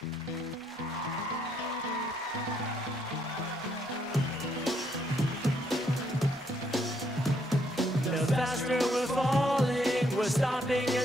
The faster we're falling, we're stopping.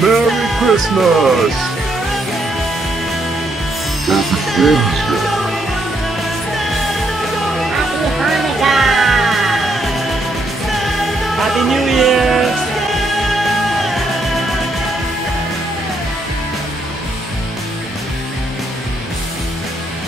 Merry Christmas! Happy Wednesday! Happy Hanukkah! Happy New Year!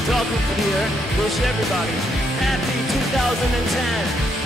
Talking from here, wish everybody happy 2010!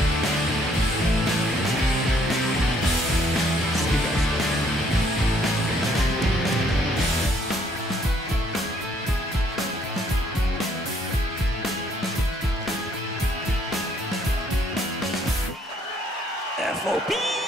FOB!